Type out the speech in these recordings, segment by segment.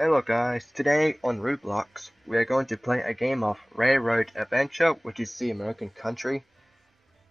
Hello guys, today on Roblox we are going to play a game of Railroad Adventure which is the American country.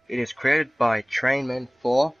It is created by Trainman 4.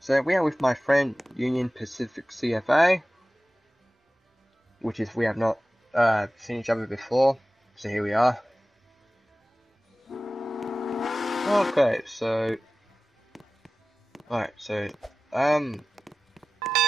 So we are with my friend Union Pacific CFA which is we have not uh, seen each other before. So here we are. Okay, so Alright, so um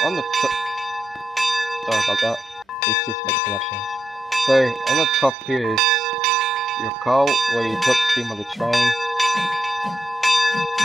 on the sorry about that. It's just make connections. So on the top here is your car where you put steam on the train.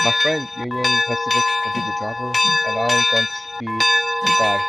My friend Union Pacific will be the driver and I'm going to be the guy.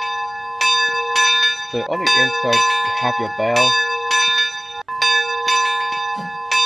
So on the inside you have your bell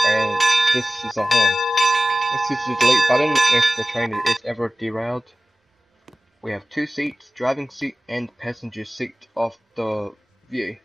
and this is a horn. This is the delete button if the train is ever derailed. We have two seats, driving seat and passenger seat of the view.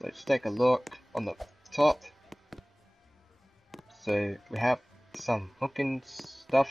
Let's take a look on the top. So we have some hooking stuff.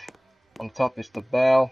On the top is the bell.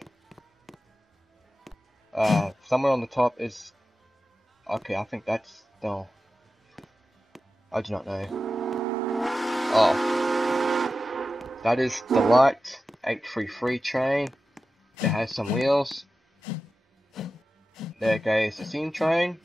Uh, somewhere on the top is okay. I think that's the. I do not know. Oh, that is the light 833 train. It has some wheels. There goes the steam train.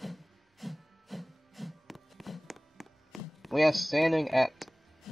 We are standing at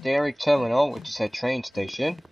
Dairy Terminal, which is a train station.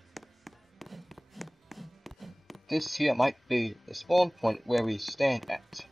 This here might be the spawn point where we stand at.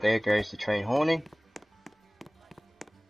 There goes the train horning.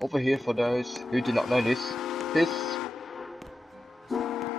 Over here for those who do not know this,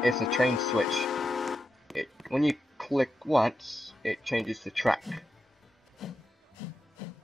is a train switch. It, when you click once, it changes the track.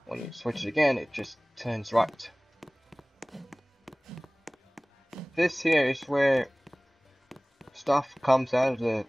When you switch it again, it just turns right. This here is where stuff comes out of the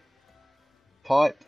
pipe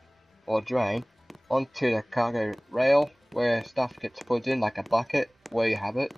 or drain onto the cargo rail where stuff gets put in like a bucket where you have it.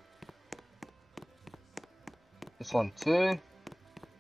This one too.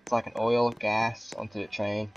It's like an oil, gas onto the train.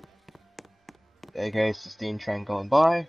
There goes the steam train going by.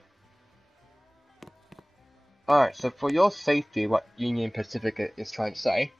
Alright, so for your safety, what Union Pacific is trying to say.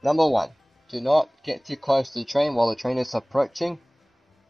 Number one, do not get too close to the train while the train is approaching.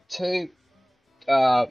Two, uh,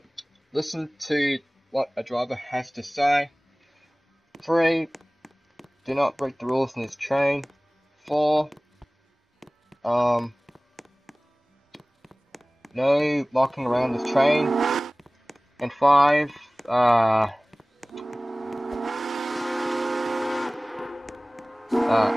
listen to what a driver has to say. Three, do not break the rules in this train. Four, um, no walking around this train. And five, uh, uh,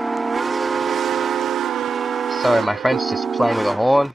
sorry, my friend's just playing with a horn.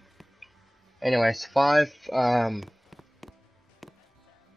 Anyways, five, um,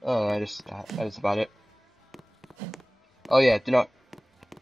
oh, I just, that is about it. Oh yeah, do not,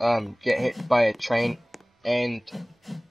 um, get hit by a train. And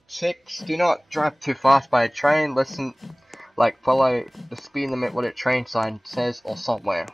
six, do not drive too fast by a train. Listen like follow the speed limit what a train sign says or somewhere.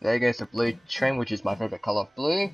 There goes the blue train, which is my favorite color of blue.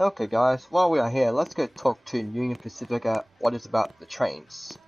Okay guys, while we are here, let's go talk to Union Pacifica what is about the trains.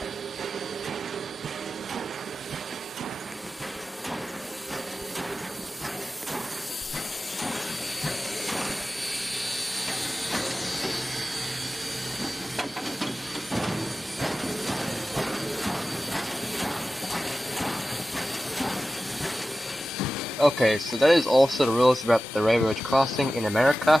Okay, so that is also the rules about the railroad crossing in America.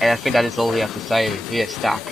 And I think that is all we have to say. He is stuck.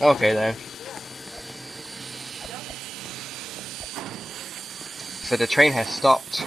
okay then. So the train has stopped.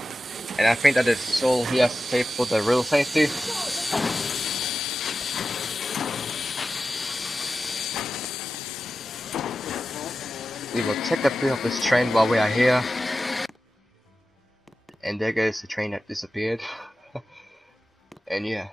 And I think that is all he has to say for the rail safety. We will take a bit of this train while we are here. And there goes the train that disappeared. and yeah.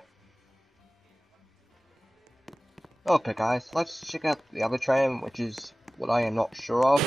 Okay guys, let's check out the other train, which is what I am not sure of.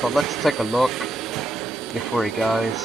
So let's take a look before he goes.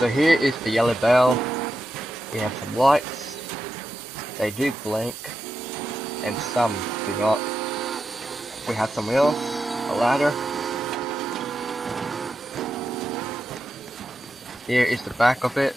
So here is the yellow bell. We have some lights. They do blink. And some do not. We have some wheels, a ladder. Here is the back of it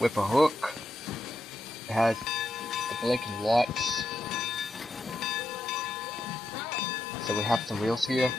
with a hook. It has the blinking lights. So we have some wheels here.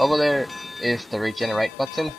Over there is the regenerate button.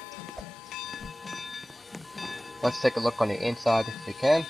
Let's take a look on the inside if we can.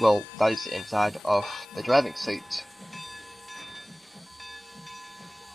Well, that is the inside of the driving seat.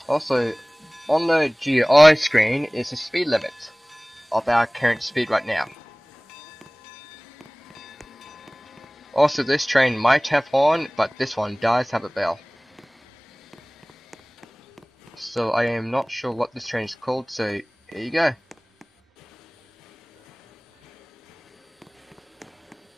Also, on the GUI screen is the speed limit of our current speed right now. Also, this train might have horn, but this one does have a bell. So I am not sure what this train is called, so here you go.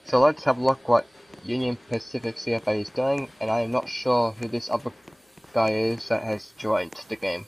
So let's have a look what Union Pacific CFA is doing, and I am not sure who this other guy is that has joined the game.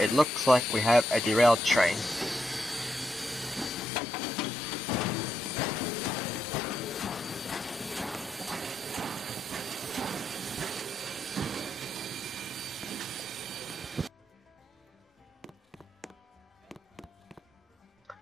It looks like we have a derailed train.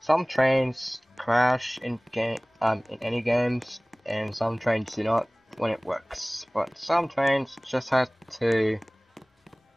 Some trains crash in game um, in any games, and some trains do not when it works. But some trains just have to,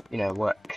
you know, work.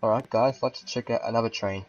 Alright guys, let's check out another train.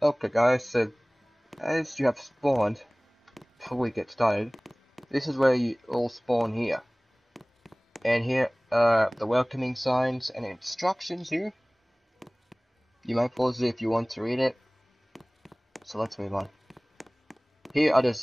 Okay guys, so as you have spawned, before we get started, this is where you all spawn here. And here are the welcoming signs and instructions here. You might pause it if you want to read it. So let's move on. Here are the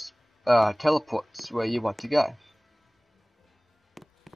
uh, teleports where you want to go.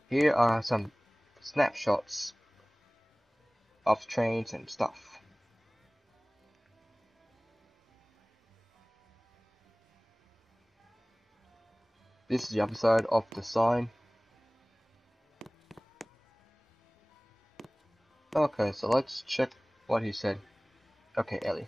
Here are some snapshots of trains and stuff. This is the other side of the sign. Okay, so let's check what he said. Okay, Ellie.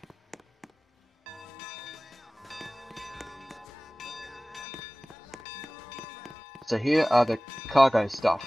So here are the cargo stuff.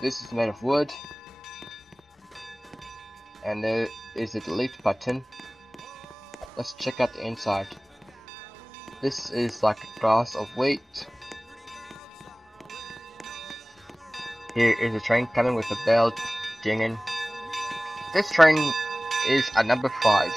This is made of wood. And there is a delete button. Let's check out the inside. This is like a glass of wheat. Here is a train coming with a bell dinging. This train is a number 5.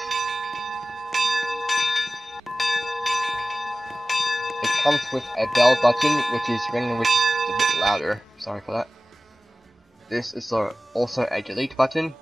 It comes with a bell button which is ringing which is a bit louder. Sorry for that. This is also a delete button.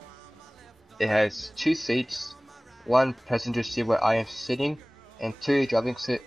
It has two seats, one passenger seat where I am sitting, and two driving seat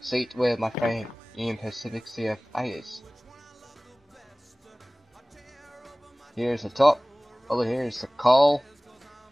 seat where my friend Union Pacific CFA is. Here's the top. Over here is the coal,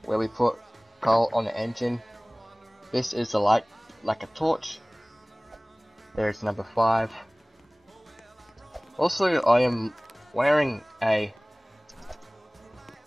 where we put coal on the engine. This is the light, like a torch. There's number five. Also, I am wearing a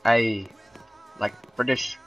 a like British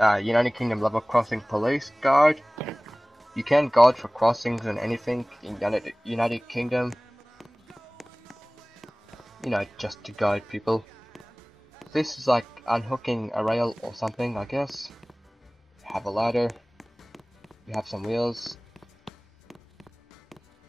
uh, United Kingdom level crossing police guard. You can guard for crossings and anything in United United Kingdom. You know, just to guide people. This is like unhooking a rail or something, I guess. You have a ladder. You have some wheels.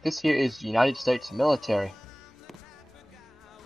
This here is United States military.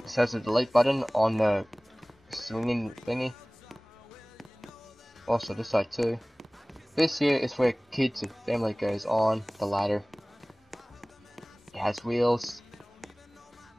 It has a delete button on the swinging thingy. Also this side too. This here is where kids and family goes on the ladder. It has wheels.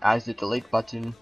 Has the delete button.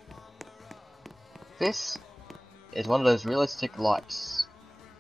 This is one of those realistic lights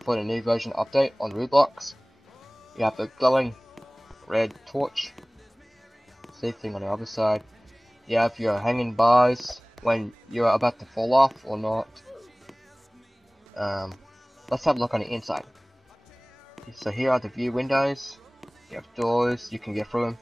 for the new version update on Roblox. You have the glowing red torch. Same thing on the other side. You have your hanging bars when you're about to fall off or not. Um, let's have a look on the inside. So here are the view windows. You have doors, you can get through them.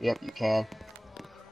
Yep, you can.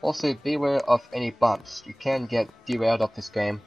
Also, beware of any bumps. You can get derailed off this game.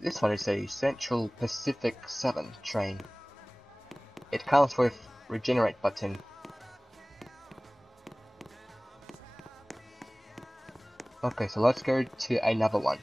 This one is a Central Pacific 7 train. It comes with regenerate button. Okay, so let's go to another one.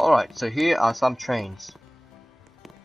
Alright, so here are some trains.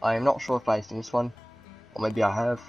I am not sure if I've seen this one, or maybe I have.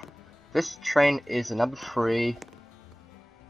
This train is a number 3,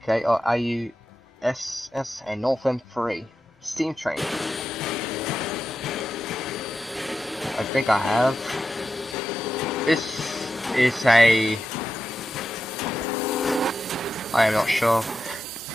okay, or AUSS and Northern 3 steam train. I think I have. This is a... I am not sure.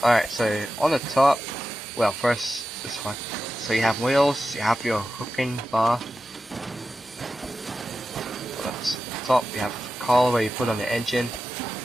Alright, so on the top, well first this one. So you have wheels, you have your hooking bar. That's top, you have cowl where you put on the engine.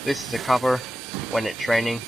This is the cover when it's raining.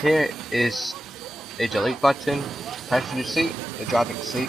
Here is a delete button, passenger seat, the driving seat,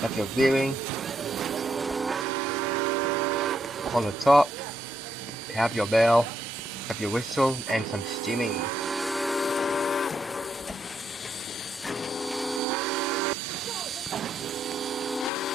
have your viewing. On the top, you have your bell, have your whistle, and some steaming.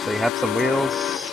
So you have some wheels.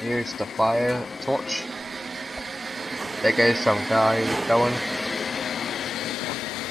Here's the fire torch. There goes some guy going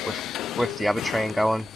with with the other train going.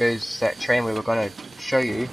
Goes that train we were gonna show you.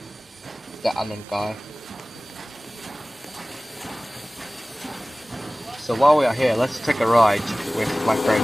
That unknown guy. So while we are here, let's take a ride with my friend.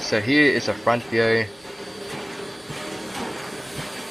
So here is a front view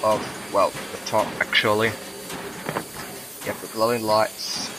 of, well, the top actually. You have the glowing lights.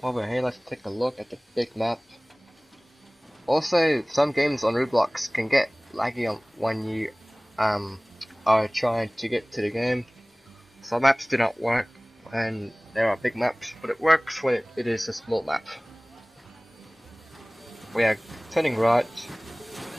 While we're here, let's take a look at the big map. Also, some games on Roblox can get laggy on when you um, are trying to get to the game. Some maps do not work when there are big maps, but it works when it is a small map. We are turning right,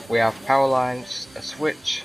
we have power lines, a switch,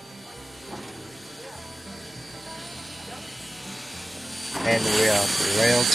and we are derailed.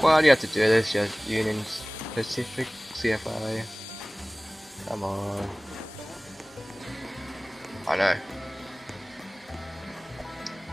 Why do you have to do this, your Union Pacific CFA? Come on. I know.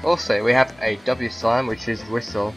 Also, we have a W sign, which is whistle.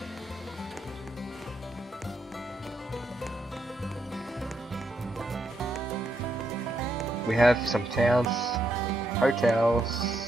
we have some towns, hotels,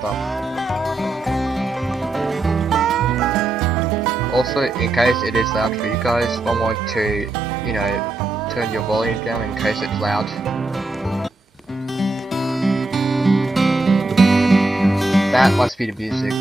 stuff. Also, in case it is loud for you guys, I want to, you know, turn your volume down in case it's loud. That must be the music.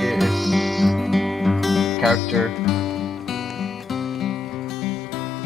Here is character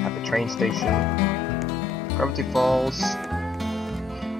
at the train station. Gravity Falls.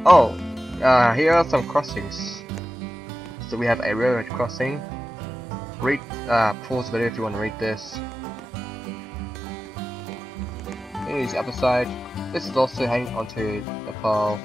Oh, uh, here are some crossings. So we have a railroad crossing. Read, uh, pause the video if you want to read this. Here's the other side. This is also hanging onto the pole.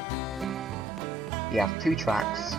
You have two tracks.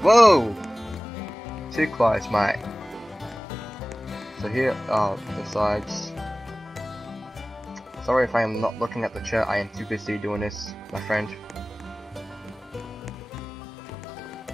Whoa! Too close, mate. So here are the sides. Sorry if I am not looking at the chat, I am too busy doing this, my friend.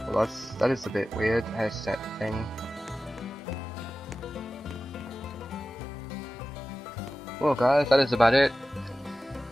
Well, that's, that is a bit weird, that thing. Well guys, that is about it.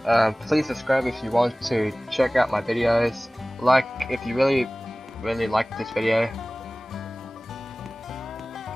Um, please subscribe if you want to check out my videos. Like if you really, really like this video.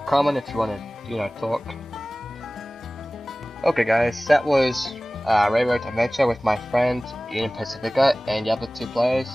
Comment if you want to, you know, talk. Okay guys, that was uh, Railroad Adventure with my friend Ian Pacifica and the other two players.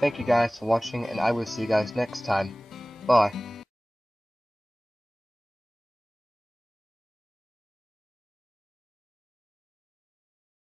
Thank you guys for watching and I will see you guys next time. Bye.